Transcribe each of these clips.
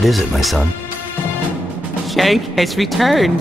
What is it, my son? Shank has returned.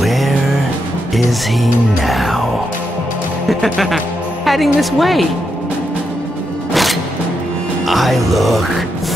Where is he now? Heading this way. I look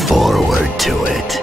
forward to it.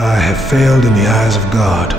I have failed in the eyes of God.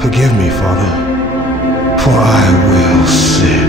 Forgive me, Father, for I will sin.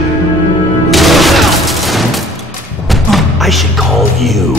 I should call you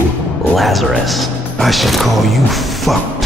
Lazarus. I should call you fucked.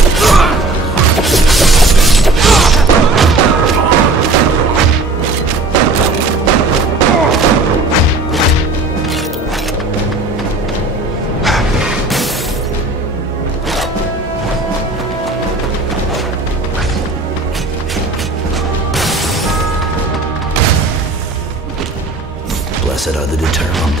Blessed are the determined.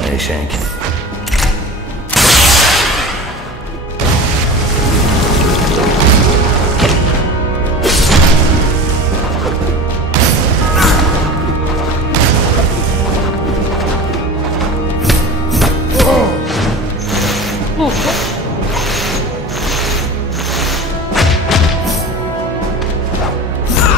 Hey, Shank.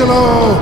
Michelangelo!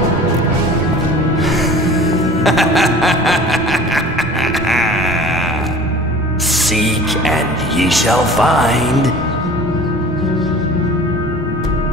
Seek and ye shall find.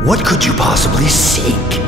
What could you possibly seek?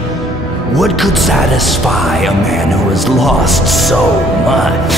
What could satisfy a man who has lost so much?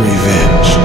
Revenge.